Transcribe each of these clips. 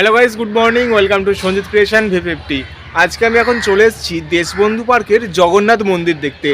Hello guys good morning welcome to Sanjit creation V fifty আজকে আমি এখন চলে এসেছি দেশবন্ধু পার্কের জগন্নাথ মন্দির দেখতে।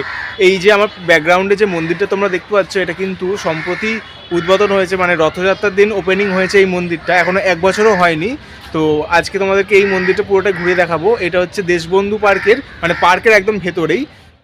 এই যে আমার ব্যাকগ্রাউন্ডে যে মন্দিরটা তোমরা দেখতে পাচ্ছ, এটা কিন্তু সম্প্রতি উদ্বোধন হয়েছে মানে রথযাত্রার দিন ওপেনিং হয়েছে এই মন্দিরটা, এখনও এক বছরও হয়নি। তো আজকে তোমাদেরকে এই মন্দিরটা পুরোটা ঘুরে দেখাবো। এটা হচ্ছে দেশবন্ধু পার্কের মানে পার্কের একদম ভেতরেই।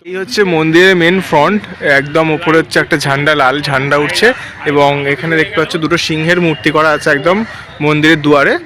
এই হচ্ছে মন্দিরের মেন ফ্রন্ট একদম উপরে হচ্ছে একটা ঝান্ডা, লাল ঝান্ডা উঠছে এবং এখানে দেখতে পাচ্ছ দুটো সিংহের মূর্তি করা আছে একদম মন্দিরের দুয়ারে।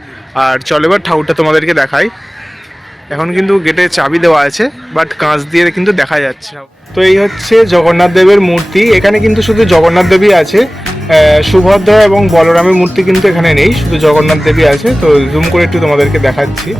আর চলো এবার ঠাকুরটা তোমাদেরকে দেখাই। এখন কিন্তু গেটে চাবি দেওয়া আছে বাট কাঁচ দিয়ে কিন্তু দেখা যাচ্ছে। তো এই হচ্ছে জগন্নাথ দেবের মূর্তি। এখানে কিন্তু শুধু জগন্নাথ দেবী আছে। সুভদ্রা এবং বলরামের মূর্তি কিন্তু এখানে নেই, শুধু জগন্নাথ দেবী আছে। তো জুম করে একটু তোমাদেরকে দেখাচ্ছি।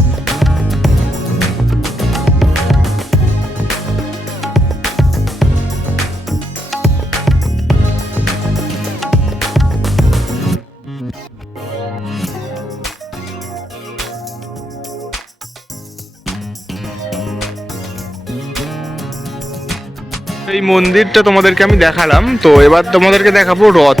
এই মন্দিরটা তোমাদেরকে আমি দেখালাম। তো এবার তোমাদেরকে দেখাবো রথ।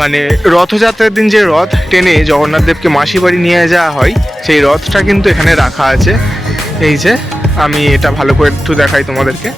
মানে রথযাত্রার দিন যে রথ, টেনে জগন্নাথ দেবকে মাসি বাড়ি নিয়ে যাওয়া হয়, সেই রথটা কিন্তু এখানে রাখা আছে। এই যে, আমি এটা ভালো করে একটু দেখাই তোমাদেরকে।